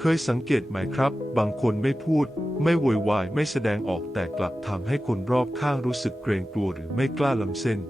เคยสังเกตไหมครับ บางคนไม่พูด ไม่โวยวาย ไม่แสดงออกแต่กลับทำให้คนรอบข้างรู้สึกเกรงกลัวหรือไม่กล้าล้ำเส้น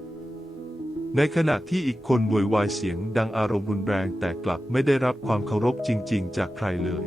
ในขณะที่อีกคนโวยวายเสียงดังอารมณ์รุนแรงแต่กลับไม่ได้รับความเคารพจริง ๆ จากใครเลย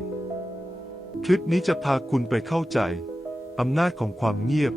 คลิปนี้จะพาคุณไปเข้าใจอำนาจของความเงียบ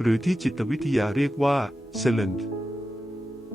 หรือที่จิตวิทยาเรียกว่า silent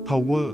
power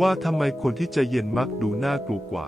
ว่าทำไมคนที่ใจเย็นมักดูน่ากลัวกว่า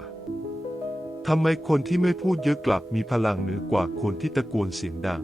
ทำไมคนที่ไม่พูดเยอะกลับมีพลังเหนือกว่าคนที่ตะโกนเสียงดัง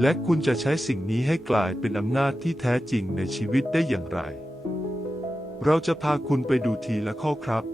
และคุณจะใช้สิ่งนี้ให้กลายเป็นอำนาจที่แท้จริงในชีวิตได้อย่างไร เราจะพาคุณไปดูทีละข้อครับ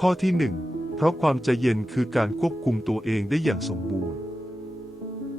ข้อที่หนึ่งเพราะความใจเย็นคือการควบคุมตัวเองได้อย่างสมบูรณ์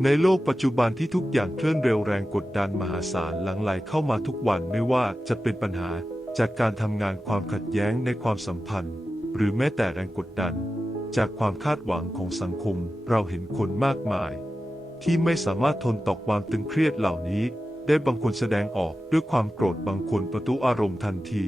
ในโลกปัจจุบันที่ทุกอย่างเคลื่อนเร็วแรงกดดันมหาศาลหลั่งไหลเข้ามาทุกวันไม่ว่าจะเป็นปัญหาจากการทำงานความขัดแย้งในความสัมพันธ์ หรือแม้แต่แรงกดดัน จากความคาดหวังของสังคมเราเห็นคนมากมาย ที่ไม่สามารถทนต่อความตึงเครียดเหล่านี้ ได้บางคนแสดงออกด้วยความโกรธบางคนประทุอารมณ์ทันที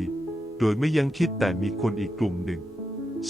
โดยไม่ยังคิดแต่มีคนอีกกลุ่มหนึ่ง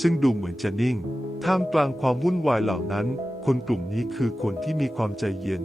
ซึ่งดูเหมือนจะนิ่ง ท่ามกลางความวุ่นวายเหล่านั้น คนกลุ่มนี้คือคนที่มีความใจเย็น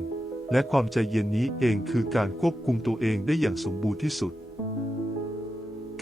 และความใจเย็นนี้เองคือการควบคุมตัวเองได้อย่างสมบูรณ์ที่สุด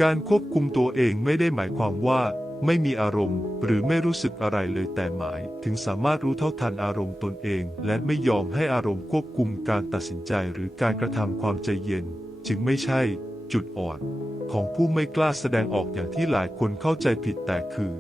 การควบคุมตัวเองไม่ได้หมายความว่า ไม่มีอารมณ์ หรือไม่รู้สึกอะไรเลยแต่หมาย ถึงสามารถรู้เท่าทันอารมณ์ตนเอง และไม่ยอมให้อารมณ์ควบคุมการตัดสินใจหรือการกระทำความใจเย็น จึงไม่ใช่ จุดอ่อน ของผู้ไม่กล้าแสดงออกอย่างที่หลายคนเข้าใจผิดแต่คือ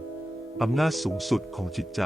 อำนาจสูงสุดของจิตใจ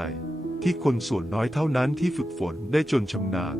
ที่คนส่วนน้อยเท่านั้นที่ฝึกฝนได้จนชำนาญ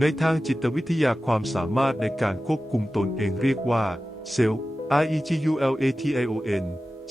ในทางจิตวิทยาความสามารถในการควบคุมตนเองเรียกว่าเซล I E G U L A T I O N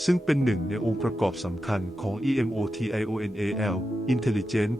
ซึ่งเป็นหนึ่งในองค์ประกอบสำคัญของ E M O T I O N A L Intelligent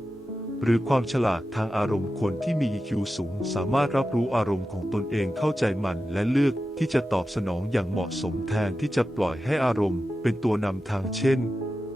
หรือความฉลาดทางอารมณ์คนที่มี EQ สูง สามารถรับรู้อารมณ์ของตนเองเข้าใจมันและเลือกที่จะตอบสนองอย่างเหมาะสมแทนที่จะปล่อยให้อารมณ์เป็นตัวนำทางเช่น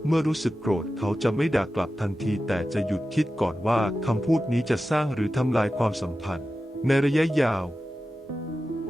เมื่อรู้สึกโกรธเขาจะไม่ด่ากลับทันที แต่จะหยุดคิดก่อนว่าคำพูดนี้จะสร้างหรือทำลายความสัมพันธ์ ในระยะยาว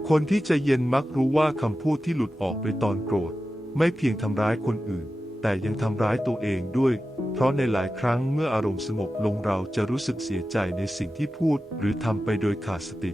คนที่ใจเย็นมักรู้ว่าคำพูดที่หลุดออกไปตอนโกรธ ไม่เพียงทำร้ายคนอื่น แต่ยังทำร้ายตัวเองด้วย เพราะในหลายครั้งเมื่ออารมณ์สงบลงเราจะรู้สึกเสียใจในสิ่งที่พูดหรือทำไปโดยขาดสติ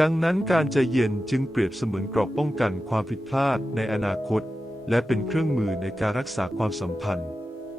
ดังนั้นการใจเย็นจึงเปรียบเสมือนเกราะป้องกันความผิดพลาดในอนาคต และเป็นเครื่องมือในการรักษาความสัมพันธ์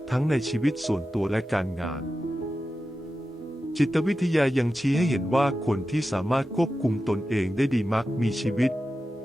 ทั้งในชีวิตส่วนตัวและการงานจิตวิทยายังชี้ให้เห็นว่าคนที่สามารถควบคุมตนเองได้ดีมักมีชีวิต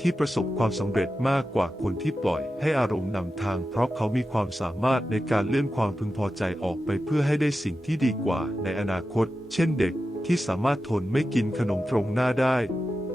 ที่ประสบความสำเร็จมากกว่าคนที่ปล่อยให้อารมณ์นำทาง เพราะเขามีความสามารถในการเลื่อนความพึงพอใจออกไปเพื่อให้ได้สิ่งที่ดีกว่าในอนาคต เช่นเด็กที่สามารถทนไม่กินขนมตรงหน้าได้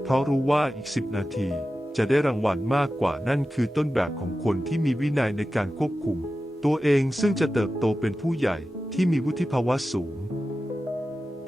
เพราะรู้ว่าอีกสิบนาทีจะได้รางวัลมากกว่านั่นคือต้นแบบของคนที่มีวินัยในการควบคุม ตัวเองซึ่งจะเติบโตเป็นผู้ใหญ่ที่มีวุฒิภาวะสูง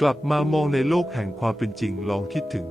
กลับมามองในโลกแห่งความเป็นจริงลองคิดถึง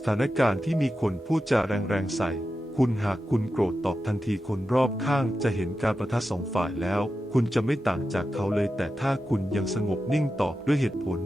สถานการณ์ที่มีคนพูดจาแรงๆใส่ คุณหากคุณโกรธตอบทันทีคนรอบข้างจะเห็นการประทะสองฝ่ายแล้ว คุณจะไม่ต่างจากเขาเลย แต่ถ้าคุณยังสงบนิ่งตอบด้วยเหตุผล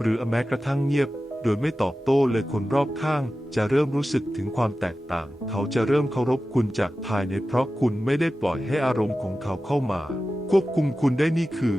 หรือแม้กระทั่งเงียบ โดยไม่ตอบโต้เลยคนรอบข้าง จะเริ่มรู้สึกถึงความแตกต่าง เขาจะเริ่มเคารพคุณจากภายในเพราะคุณไม่ได้ปล่อยให้อารมณ์ของเขาเข้ามา ควบคุมคุณได้นี่คือ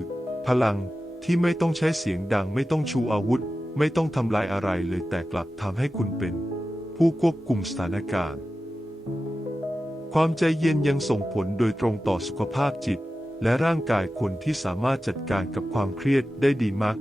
พลังที่ไม่ต้องใช้เสียงดังไม่ต้องชูอาวุธ ไม่ต้องทำลายอะไรเลยแต่กลับทำให้คุณเป็น ผู้ควบคุมสถานการณ์ ความใจเย็นยังส่งผลโดยตรงต่อสุขภาพจิต และร่างกายคนที่สามารถจัดการกับความเครียดได้ดีมัก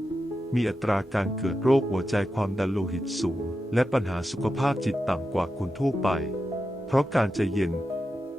มีอัตราการเกิดโรคหัวใจความดันโลหิตสูง และปัญหาสุขภาพจิตต่ำกว่าคนทั่วไป เพราะการใจเย็น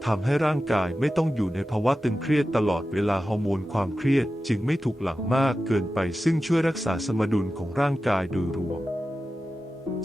ทำให้ร่างกายไม่ต้องอยู่ในภาวะตึงเครียดตลอดเวลาฮอร์โมนความเครียดจึงไม่ถูกหลั่งมากเกินไปซึ่งช่วยรักษาสมดุลของร่างกายโดยรวม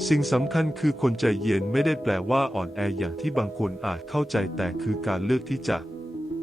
สิ่งสำคัญคือคนใจเย็นไม่ได้แปลว่าอ่อนแออย่างที่บางคนอาจเข้าใจแต่คือการเลือกที่จะ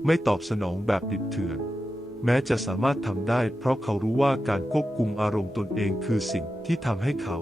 ไม่ตอบสนองแบบดิบเถื่อน แม้จะสามารถทำได้เพราะเขารู้ว่าการควบคุมอารมณ์ตนเองคือสิ่งที่ทำให้เขา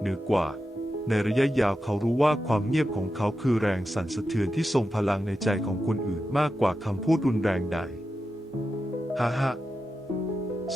เหนือกว่า ในระยะยาวเขารู้ว่าความเงียบของเขาคือแรงสั่นสะเทือนที่ทรงพลังในใจของคนอื่นมากกว่าคำพูดรุนแรงใดฮ่าฮ่า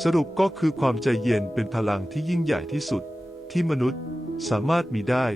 สรุปก็คือความใจเย็นเป็นพลังที่ยิ่งใหญ่ที่สุด ที่มนุษย์สามารถมีได้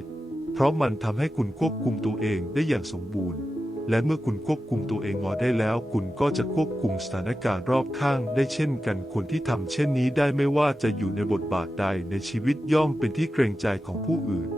เพราะมันทำให้คุณควบคุมตัวเองได้อย่างสมบูรณ์ และเมื่อคุณควบคุมตัวเองงอได้แล้ว คุณก็จะควบคุมสถานการณ์รอบข้างได้เช่นกันคนที่ทำเช่นนี้ได้ไม่ว่าจะอยู่ในบทบาทใดในชีวิตย่อมเป็นที่เกรงใจของผู้อื่น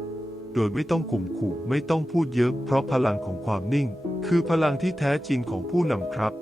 โดยไม่ต้องข่มขู่ไม่ต้องพูดเยอะ เพราะพลังของความนิ่ง คือพลังที่แท้จริงของผู้นำครับ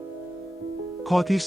ข้อที่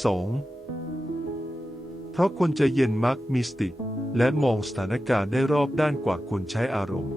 2 เพราะคนใจเย็นมักมีสติ และมองสถานการณ์ได้รอบด้านกว่าคนใช้อารมณ์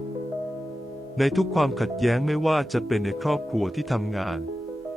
ในทุกความขัดแย้งไม่ว่าจะเป็นในครอบครัวที่ทำงาน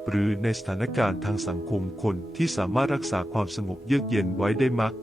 หรือในสถานการณ์ทางสังคมคนที่สามารถรักษาความสงบเยือกเย็นไว้ได้มัก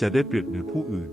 จะได้เปรียบเหนือผู้อื่น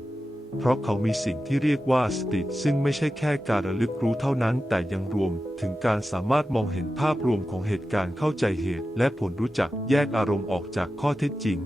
เพราะเขามีสิ่งที่เรียกว่าสติซึ่งไม่ใช่แค่การระลึกรู้เท่านั้น แต่ยังรวมถึงการสามารถมองเห็นภาพรวมของเหตุการณ์เข้าใจเหตุ และผลรู้จักแยกอารมณ์ออกจากข้อเท็จจริง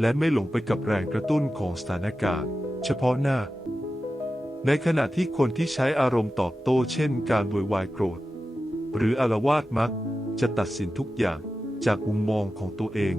และไม่หลงไปกับแรงกระตุ้นของสถานการณ์ เฉพาะหน้า ในขณะที่คนที่ใช้อารมณ์ตอบโต้เช่น การโวยวายโกรธ หรืออารวาสมัก จะตัดสินทุกอย่างจากมุมมองของตัวเอง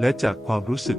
และจากความรู้สึก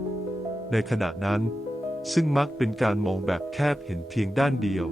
ในขณะนั้น ซึ่งมักเป็นการมองแบบแคบเห็นเพียงด้านเดียว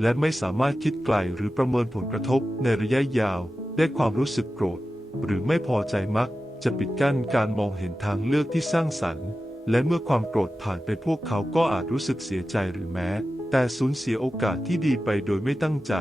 และไม่สามารถคิดไกลหรือประเมินผลกระทบในระยะยาว ได้ความรู้สึกโกรธ หรือไม่พอใจมักจะปิดกั้นการมองเห็นทางเลือกที่สร้างสรรค์ และเมื่อความโกรธผ่านไปพวกเขาก็อาจรู้สึกเสียใจหรือแม้ แต่สูญเสียโอกาสที่ดีไปโดยไม่ตั้งใจ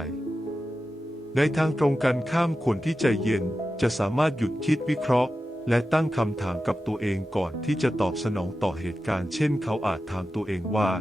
ในทางตรงกันข้ามคนที่ใจเย็นจะสามารถหยุดคิดวิเคราะห์ และตั้งคำถามกับตัวเองก่อนที่จะตอบสนองต่อเหตุการณ์ เช่น เขาอาจถามตัวเองว่า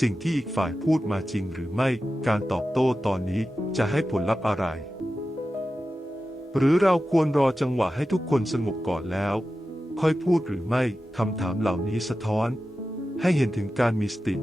สิ่งที่อีกฝ่ายพูดมาจริงหรือไม่ การตอบโต้ตอนนี้จะให้ผลลัพธ์อะไร หรือเราควรรอจังหวะให้ทุกคนสงบก่อนแล้ว ค่อยพูดหรือไม่ คำถามเหล่านี้สะท้อน ให้เห็นถึงการมีสติ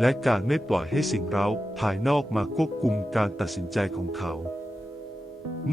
และการไม่ปล่อยให้สิ่งเราภายนอกมาควบคุมการตัดสินใจของเขา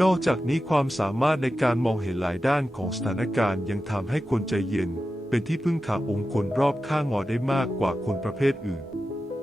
นอกจากนี้ความสามารถในการมองเห็นหลายด้านของสถานการณ์ยังทำให้คนใจเย็น เป็นที่พึ่งขาองค์คนรอบข้างงอได้มากกว่าคนประเภทอื่น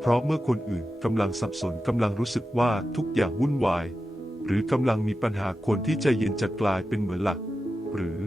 เพราะเมื่อคนอื่นกำลังสับสนกำลังรู้สึกว่าทุกอย่างวุ่นวาย หรือกำลังมีปัญหาคนที่ใจเย็นจะกลายเป็นเหมือนหลัก หรือ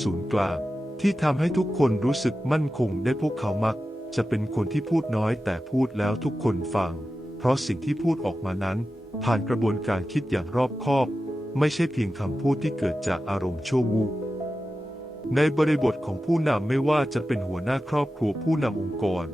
ศูนย์กลาง ที่ทำให้ทุกคนรู้สึกมั่นคงได้พวกเขามัก จะเป็นคนที่พูดน้อยแต่พูดแล้วทุกคนฟัง เพราะสิ่งที่พูดออกมานั้น ผ่านกระบวนการคิดอย่างรอบคอบ ไม่ใช่เพียงคำพูดที่เกิดจากอารมณ์ชั่ววูบในบริบทของผู้นำไม่ว่าจะเป็นหัวหน้าครอบครัวผู้นำองค์กร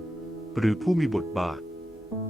หรือผู้มีบทบาท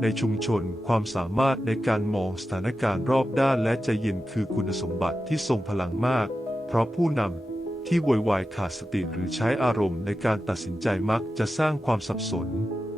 ในชุมชนความสามารถในการมองสถานการณ์รอบด้านและใจเย็นคือคุณสมบัติที่ทรงพลังมาก เพราะผู้นำที่โวยวายขาดสติหรือใช้อารมณ์ในการตัดสินใจมักจะสร้างความสับสน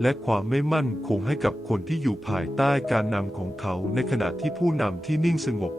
และความไม่มั่นคงให้กับคนที่อยู่ภายใต้การนำของเขา ในขณะที่ผู้นำที่นิ่งสงบ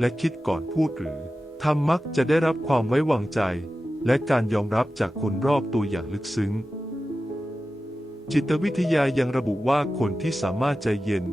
และคิดก่อนพูดหรือทำมักจะได้รับความไว้วางใจ และการยอมรับจากคนรอบตัวอย่างลึกซึ้ง จิตวิทยายังระบุว่าคนที่สามารถใจเย็น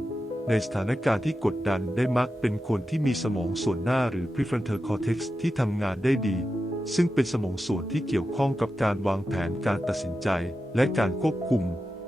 ในสถานการณ์ที่กดดันได้มักเป็นคนที่มีสมองส่วนหน้าหรือ prefrontal cortex ที่ทำงานได้ดี ซึ่งเป็นสมองส่วนที่เกี่ยวข้องกับการวางแผนการตัดสินใจ และการควบคุม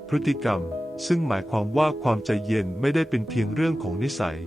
พฤติกรรม ซึ่งหมายความว่าความใจเย็นไม่ได้เป็นเพียงเรื่องของนิสัย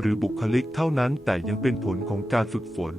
หรือบุคลิกเท่านั้นแต่ยังเป็นผลของการฝึกฝน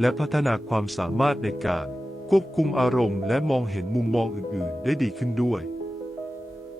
และพัฒนาความสามารถในการควบคุมอารมณ์และมองเห็นมุมมองอื่น ๆ ได้ดีขึ้นด้วย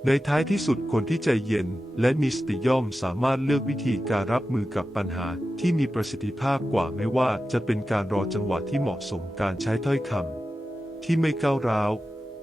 ในท้ายที่สุดคนที่ใจเย็นและมีสติย่อมสามารถเลือกวิธีการรับมือกับปัญหาที่มีประสิทธิภาพกว่าไม่ว่าจะเป็นการรอจังหวะที่เหมาะสมการใช้ถ้อยคำที่ไม่ก้าวร้าว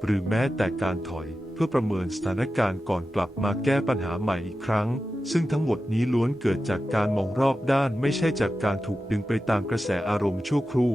หรือแม้แต่การถอย พื่อประเมินสถานการณ์ก่อนกลับมาแก้ปัญหาใหม่อีกครั้ง ซึ่งทั้งหมดนี้ล้วนเกิดจากการมองรอบด้านไม่ใช่จากการถูกดึงไปตามกระแสอารมณ์ชั่วครู่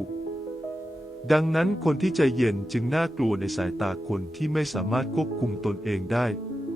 ดังนั้นคนที่ใจเย็นจึงน่ากลัวในสายตาคนที่ไม่สามารถควบคุมตนเองได้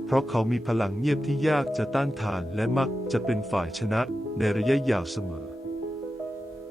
เพราะเขามีพลังเงียบที่ยากจะต้านทานและมักจะเป็นฝ่ายชนะในระยะยาวเสมอ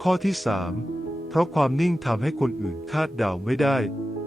ข้อที่ 3 เพราะความนิ่งทำให้คนอื่นคาดเดาไม่ได้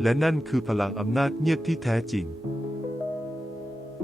และนั่นคือพลังอำนาจเงียบที่แท้จริง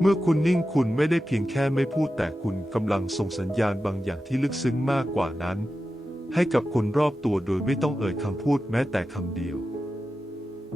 เมื่อคุณนิ่งคุณไม่ได้เพียงแค่ไม่พูดแต่คุณกำลังส่งสัญญาณบางอย่างที่ลึกซึ้งมากกว่านั้น ให้กับคนรอบตัวโดยไม่ต้องเอ่ยคำพูดแม้แต่คำเดียว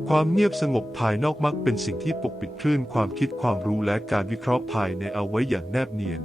ความเงียบสงบภายนอกมักเป็นสิ่งที่ปกปิดคลื่นความคิดความรู้และการวิเคราะห์ภายในเอาไว้อย่างแนบเนียน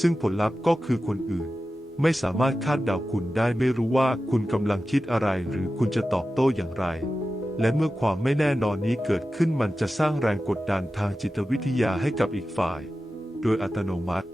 ซึ่งผลลัพธ์ก็คือคนอื่น ไม่สามารถคาดเดาคุณได้ไม่รู้ว่าคุณกำลังคิดอะไรหรือคุณจะตอบโต้อย่างไร และเมื่อความไม่แน่นอนนี้เกิดขึ้นมันจะสร้างแรงกดดันทางจิตวิทยาให้กับอีกฝ่าย โดยอัตโนมัติ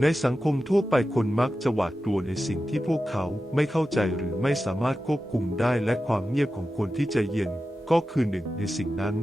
ในสังคมทั่วไปคนมักจะหวาดกลัวในสิ่งที่พวกเขาไม่เข้าใจหรือไม่สามารถควบคุมได้และความเงียบของคนที่ใจเย็นก็คือหนึ่งในสิ่งนั้น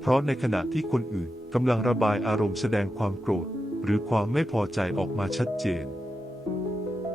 เพราะในขณะที่คนอื่นกำลังระบายอารมณ์แสดงความโกรธ หรือความไม่พอใจออกมาชัดเจน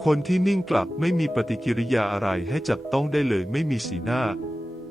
คนที่นิ่งกลับไม่มีปฏิกิริยาอะไรให้จับต้องได้เลยไม่มีสีหน้า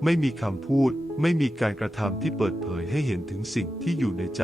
ไม่มีคำพูด ไม่มีการกระทำที่เปิดเผยให้เห็นถึงสิ่งที่อยู่ในใจ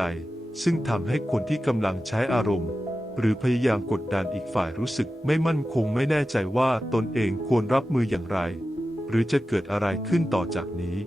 ซึ่งทำให้คนที่กำลังใช้อารมณ์ หรือพยายามกดดันอีกฝ่ายรู้สึกไม่มั่นคงไม่แน่ใจว่าตนเองควรรับมืออย่างไร หรือจะเกิดอะไรขึ้นต่อจากนี้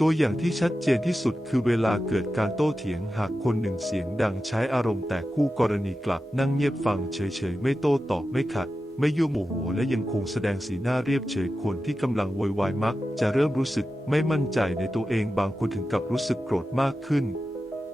ตัวอย่างที่ชัดเจนที่สุดคือเวลาเกิดการโต้เถียงหากคนหนึ่งเสียงดังใช้อารมณ์แต่คู่กรณีกลับนั่งเงียบฟังเฉยๆไม่โต้ตอบไม่ขัด ไม่ยั่วโมโหและยังคงแสดงสีหน้าเรียบเฉยคนที่กำลังโวยวายมัก จะเริ่มรู้สึกไม่มั่นใจในตัวเองบางคนถึงกับรู้สึกโกรธมากขึ้น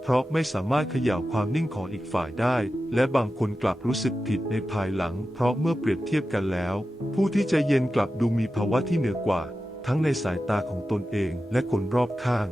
เพราะไม่สามารถขย่าความนิ่งของอีกฝ่ายได้ และบางคนกลับรู้สึกผิดในภายหลัง เพราะเมื่อเปรียบเทียบกันแล้ว ผู้ที่ใจเย็นกลับดูมีภาวะที่เหนือกว่า ทั้งในสายตาของตนเองและคนรอบข้าง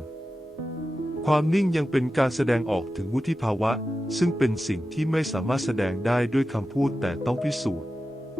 ความนิ่งยังเป็นการแสดงออกถึงวุฒิภาวะ ซึ่งเป็นสิ่งที่ไม่สามารถแสดงได้ด้วยคำพูดแต่ต้องพิสูจน์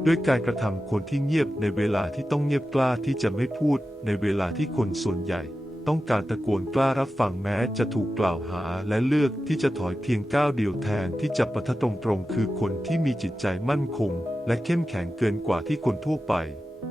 ด้วยการกระทำคนที่เงียบในเวลาที่ต้องเงียบกล้าที่จะไม่พูด ในเวลาที่คนส่วนใหญ่ ต้องการตะโกนกล้ารับฟังแม้จะถูกกล่าวหาและเลือกที่จะถอยเพียงก้าวเดียวแทนที่จะปะทะตรงๆ คือคนที่มีจิตใจมั่นคง และเข้มแข็งเกินกว่าที่คนทั่วไป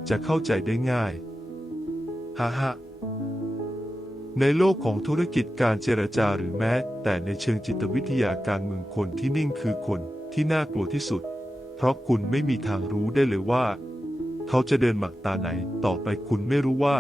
จะเข้าใจได้ง่ายฮ่าฮ่าในโลกของธุรกิจการเจรจาหรือแม้ แต่ในเชิงจิตวิทยาการเมืองคนที่นิ่งคือคนที่น่ากลัวที่สุด เพราะคุณไม่มีทางรู้ได้เลยว่า เขาจะเดินหมักตาไหนต่อไปคุณไม่รู้ว่า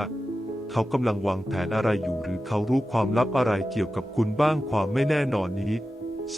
เขากำลังวางแผนอะไรอยู่หรือเขารู้ความลับอะไรเกี่ยวกับคุณบ้างความไม่แน่นอนนี้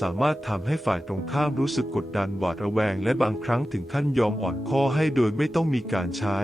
สามารถทำให้ฝ่ายตรงข้ามรู้สึกกดดันหวาดระแวง และบางครั้งถึงขั้นยอมอ่อนข้อให้โดยไม่ต้องมีการใช้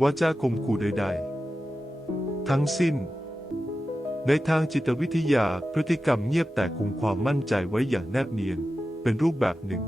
ว่าจ้าคมขู่ใด ๆ ทั้งสิ้นในทางจิตวิทยาพฤติกรรมเงียบแต่คงความมั่นใจไว้อย่างแนบเนียน เป็นรูปแบบหนึ่ง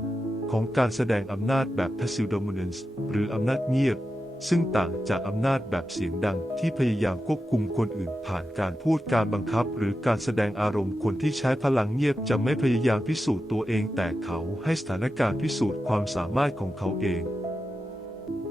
ของการแสดงอำนาจแบบ passive dominance หรืออำนาจเงียบ ซึ่งต่างจากอำนาจแบบเสียงดังที่พยายามควบคุมคนอื่นผ่านการพูดการบังคับ หรือการแสดงอารมณ์คนที่ใช้พลังเงียบจะไม่พยายามพิสูจน์ตัวเองแต่เขาให้สถานการณ์พิสูจน์ความสามารถของเขาเอง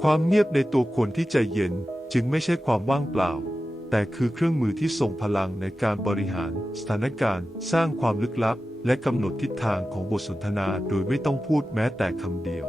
ความเงียบในตัวคนที่ใจเย็นจึงไม่ใช่ความว่างเปล่า แต่คือเครื่องมือที่ส่งพลังในการบริหาร สถานการณ์ สร้างความลึกลับ และกำหนดทิศทางของบทสนทนาโดยไม่ต้องพูดแม้แต่คำเดียว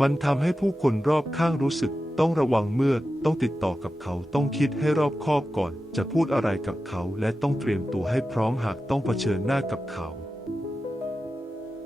มันทำให้ผู้คนรอบข้างรู้สึกต้องระวังเมื่อต้องติดต่อกับเขาต้องคิดให้รอบคอบก่อน จะพูดอะไรกับเขาและต้องเตรียมตัวให้พร้อมหากต้องเผชิญหน้ากับเขา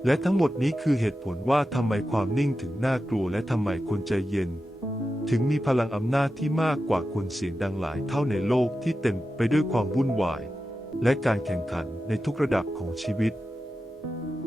และทั้งหมดนี้คือเหตุผลว่าทำไมความนิ่งถึงน่ากลัวและทำไมคนใจเย็น ถึงมีพลังอำนาจที่มากกว่าคนเสียงดังหลายเท่าในโลกที่เต็มไปด้วยความวุ่นวาย และการแข่งขันในทุกระดับของชีวิต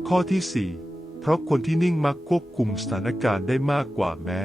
ข้อที่ 4 เพราะคนที่นิ่งมักควบคุมสถานการณ์ได้มากกว่าแม้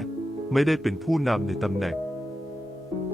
ไม่ได้เป็นผู้นำในตำแหน่ง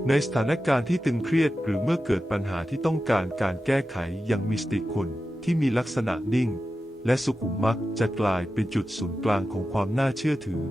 ในสถานการณ์ที่ตึงเครียดหรือเมื่อเกิดปัญหาที่ต้องการการแก้ไขอย่างมีสติคนที่มีลักษณะนิ่ง และสุขุมมักจะกลายเป็นจุดศูนย์กลางของความน่าเชื่อถือ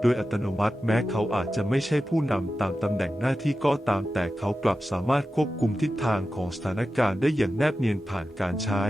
โดยอัตโนมัติแม้เขาอาจจะไม่ใช่ผู้นำตามตำแหน่งหน้าที่ก็ตามแต่เขากลับสามารถควบคุมทิศทางของสถานการณ์ได้อย่างแนบเนียนผ่านการใช้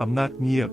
อำนาจเงียบ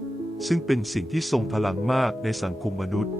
ซึ่งเป็นสิ่งที่ทรงพลังมากในสังคมมนุษย์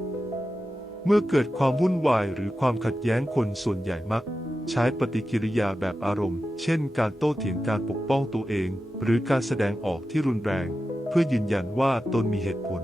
เมื่อเกิดความวุ่นวายหรือความขัดแย้งคนส่วนใหญ่มัก ใช้ปฏิกิริยาแบบอารมณ์ เช่น การโต้เถียงการปกป้องตัวเอง หรือการแสดงออกที่รุนแรง เพื่อยืนยันว่าตนมีเหตุผล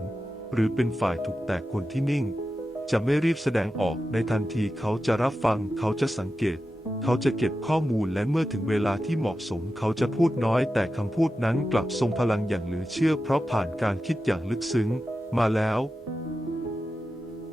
หรือเป็นฝ่ายถูกแต่คนที่นิ่ง จะไม่รีบแสดงออกในทันทีเขาจะรับฟังเขาจะสังเกต เขาจะเก็บข้อมูลและเมื่อถึงเวลาที่เหมาะสมเขาจะพูดน้อยแต่คำพูดนั้นกลับทรงพลังอย่างเหลือเชื่อเพราะผ่านการคิดอย่างลึกซึ้ง มาแล้ว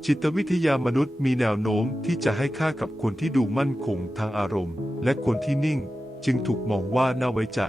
จิตวิทยามนุษย์มีแนวโน้มที่จะให้ค่ากับคนที่ดูมั่นคงทางอารมณ์ และคนที่นิ่ง จึงถูกมองว่าน่าไว้ใจ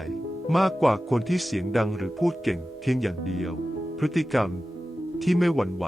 มากกว่าคนที่เสียงดังหรือพูดเก่งเพียงอย่างเดียว พฤติกรรมที่ไม่หวั่นไหว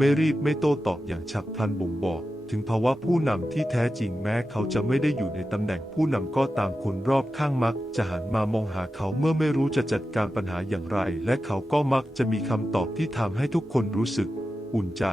ไม่รีบไม่โต้ตอบอย่างฉับพลันบ่งบอกถึงภาวะผู้นำที่แท้จริงแม้เขาจะไม่ได้อยู่ในตำแหน่งผู้นำก็ตามคนรอบข้างมัก จะหันมามองหาเขาเมื่อไม่รู้จะจัดการปัญหาอย่างไร และเขาก็มักจะมีคำตอบที่ทำให้ทุกคนรู้สึก อุ่นใจ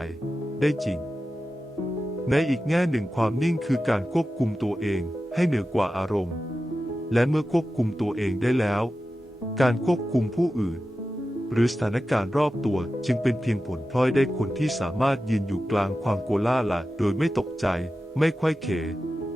ได้จริง ในอีกแง่หนึ่งความนิ่งคือการควบคุมตัวเองให้เหนือกว่าอารมณ์ และเมื่อควบคุมตัวเองได้แล้ว การควบคุมผู้อื่น หรือสถานการณ์รอบตัวจึงเป็นเพียงผลพลอยได้คนที่สามารถยืนอยู่กลางความโกลาหลโดยไม่ตกใจ ไม่ไขว้เข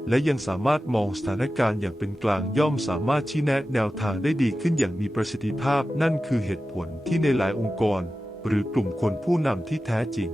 และยังสามารถมองสถานการณ์อย่างเป็นกลางย่อมสามารถชี้แนะแนวทางได้ดีขึ้นอย่างมีประสิทธิภาพ นั่นคือเหตุผลที่ในหลายองค์กร หรือกลุ่มคนผู้นำที่แท้จริง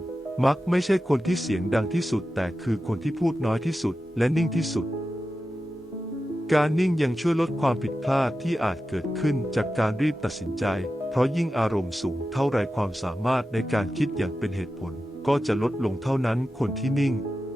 มักไม่ใช่คนที่เสียงดังที่สุด แต่คือคนที่พูดน้อยที่สุด และนิ่งที่สุดการนิ่งยังช่วยลดความผิดพลาดที่อาจเกิดขึ้นจากการรีบตัดสินใจ ราะยิ่งอารมณ์สูงเท่าไรความสามารถในการคิดอย่างเป็นเหตุผล ก็จะลดลงเท่านั้นคนที่นิ่ง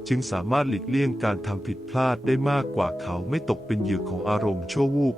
จึงสามารถหลีกเลี่ยงการทำผิดพลาดได้มากกว่าเขาไม่ตกเป็นเหยื่อของอารมณ์ชั่ววูบ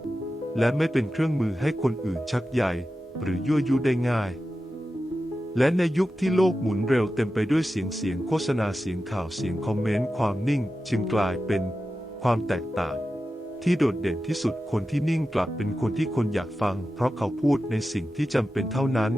และไม่เป็นเครื่องมือให้คนอื่นชักใยหรือยั่วยุได้ง่าย และในยุคที่โลกหมุนเร็วเต็มไปด้วยเสียงเสียงโฆษณาเสียงข่าวเสียงคอมเมนต์ความนิ่งจึงกลายเป็นความแตกต่าง ที่โดดเด่นที่สุดคนที่นิ่งกลับเป็นคนที่คนอยากฟัง เพราะเขาพูดในสิ่งที่จำเป็นเท่านั้น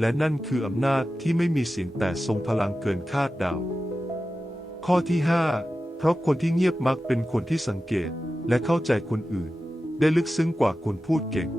และนั่นคืออำนาจที่ไม่มีเสียงแต่ทรงพลังเกินคาดเดาข้อที่ 5 เพราะคนที่เงียบมักเป็นคนที่สังเกตและเข้าใจคนอื่น ได้ลึกซึ้งกว่าคนพูดเก่ง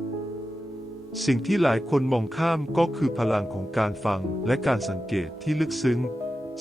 สิ่งที่หลายคนมองข้ามก็คือพลังของการฟังและการสังเกตที่ลึกซึ้ง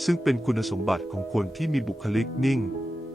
ซึ่งเป็นคุณสมบัติของคนที่มีบุคลิกนิ่ง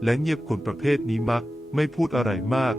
และเงียบคนประเภทนี้มัก ไม่พูดอะไรมาก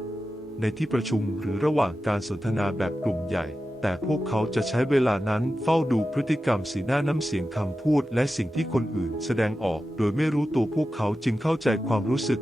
ในที่ประชุมหรือระหว่างการสนทนาแบบกลุ่มใหญ่ แต่พวกเขาจะใช้เวลานั้นเฝ้าดูพฤติกรรมสีหน้าน้ำเสียงคำพูด และสิ่งที่คนอื่นแสดงออก โดยไม่รู้ตัวพวกเขาจึงเข้าใจความรู้สึก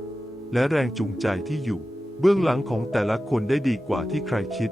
และแรงจูงใจที่อยู่ เบื้องหลังของแต่ละคนได้ดีกว่าที่ใครคิด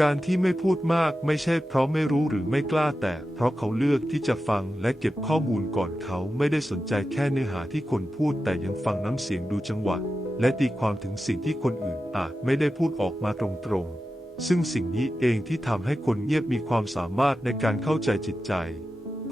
การที่ไม่พูดมากไม่ใช่เพราะไม่รู้หรือไม่กล้าแต่ เพราะเขาเลือกที่จะฟังและเก็บข้อมูลก่อนเขาไม่ได้สนใจแค่เนื้อหาที่คนพูดแต่ยังฟังน้ำเสียงดูจังหวะ และตีความถึงสิ่งที่คนอื่นอาจไม่ได้พูดออกมาตรงๆ ซึ่งสิ่งนี้เองที่ทำให้คนเงียบมีความสามารถในการเข้าใจจิตใจ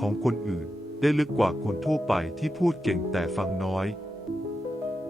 ของคนอื่นได้ลึกกว่าคนทั่วไปที่พูดเก่งแต่ฟังน้อย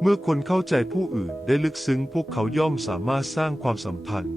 เมื่อคนเข้าใจผู้อื่นได้ลึกซึ้งพวกเขาย่อมสามารถสร้างความสัมพันธ์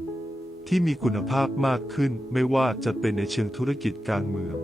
ที่มีคุณภาพมากขึ้นไม่ว่าจะเป็นในเชิงธุรกิจการเมือง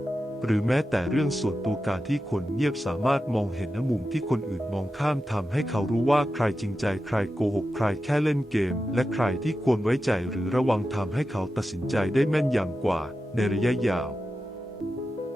หรือแม้แต่เรื่องส่วนตัวการที่คนเงียบสามารถมองเห็นนมุมที่คนอื่นมองข้ามทำให้เขารู้ว่าใครจริงใจใครโกหกใครแค่เล่นเกม และใครที่ควรไว้ใจหรือระวังทำให้เขาตัดสินใจได้แม่นยำกว่าในระยะยาว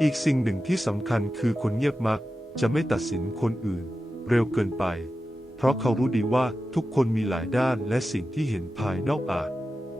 อีกสิ่งหนึ่งที่สำคัญคือคนเงียบมักจะไม่ตัดสินคนอื่น เร็วเกินไป เพราะเขารู้ดีว่าทุกคนมีหลายด้านและสิ่งที่เห็นภายนอกอาจ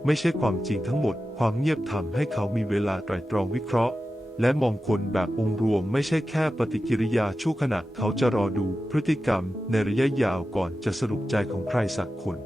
ไม่ใช่ความจริงทั้งหมด ความเงียบทำให้เขามีเวลาไตรตรองวิเคราะห์ และมองคนแบบองค์รวมไม่ใช่แค่ปฏิกิริยาชั่วขณะเขาจะรอดูพฤติกรรมในระยะยาวก่อนจะสรุปใจของใครสักคน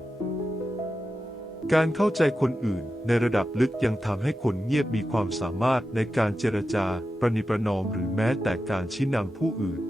การเข้าใจคนอื่นในระดับลึกยังทำให้คนเงียบมีความสามารถในการเจรจา ประนีประนอมหรือแม้แต่การชี้นำผู้อื่น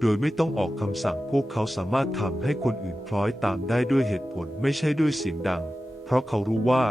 โดยไม่ต้องออกคำสั่งพวกเขาสามารถทำให้คนอื่นคล้อยตามได้ด้วยเหตุผลไม่ใช่ด้วยเสียงดัง เพราะเขารู้ว่า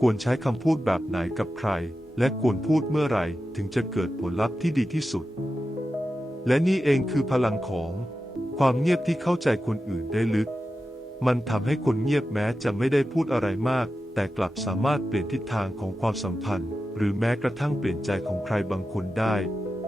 ควรใช้คำพูดแบบไหนกับใคร และควรพูดเมื่อไหร่ถึงจะเกิดผลลัพธ์ที่ดีที่สุด และนี่เองคือพลังของความเงียบที่เข้าใจคนอื่นได้ลึก มันทำให้คนเงียบแม้จะไม่ได้พูดอะไรมาก แต่กลับสามารถเปลี่ยนทิศทางของความสัมพันธ์ หรือแม้กระทั่งเปลี่ยนใจของใครบางคนได้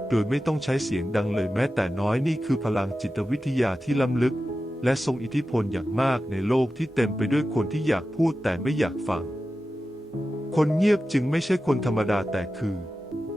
โดยไม่ต้องใช้เสียงดังเลยแม้แต่น้อยนี่คือพลังจิตวิทยาที่ล้ำลึก และทรงอิทธิพลอย่างมากในโลกที่เต็มไปด้วยคนที่อยากพูดแต่ไม่อยากฟัง คนเงียบจึงไม่ใช่คนธรรมดาแต่คือ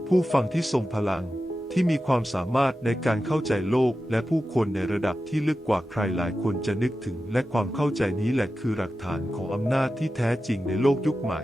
ผู้ฟังที่ทรงพลังที่มีความสามารถในการเข้าใจโลกและผู้คนในระดับที่ลึกกว่าใครหลายคนจะนึกถึง และความเข้าใจนี้แหละคือหลักฐานของอำนาจที่แท้จริงในโลกยุคใหม่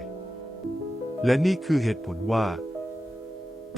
และนี่คือเหตุผลว่า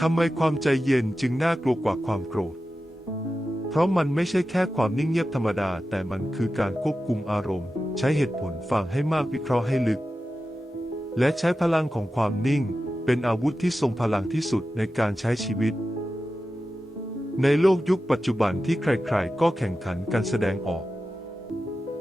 ทำไมความใจเย็นจึงน่ากลัวกว่าความโกรธ เพราะมันไม่ใช่แค่ความนิ่งเงียบธรรมดา แต่มันคือการควบคุมอารมณ์ ใช้เหตุผลฟังให้มากวิเคราะห์ให้ลึก และใช้พลังของความนิ่ง เป็นอาวุธที่ทรงพลังที่สุดในการใช้ชีวิต ในโลกยุคปัจจุบันที่ใครๆ ก็แข่งขันกันแสดงออก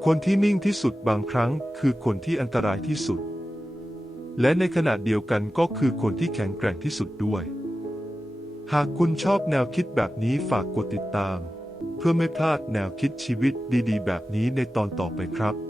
คนที่นิ่งที่สุดบางครั้ง คือคนที่อันตรายที่สุด และในขณะเดียวกันก็คือคนที่แข็งแกร่งที่สุดด้วยหากคุณชอบแนวคิดแบบนี้ฝากกดติดตาม เพื่อไม่พลาดแนวคิดชีวิตดีๆ แบบนี้ในตอนต่อไปครับ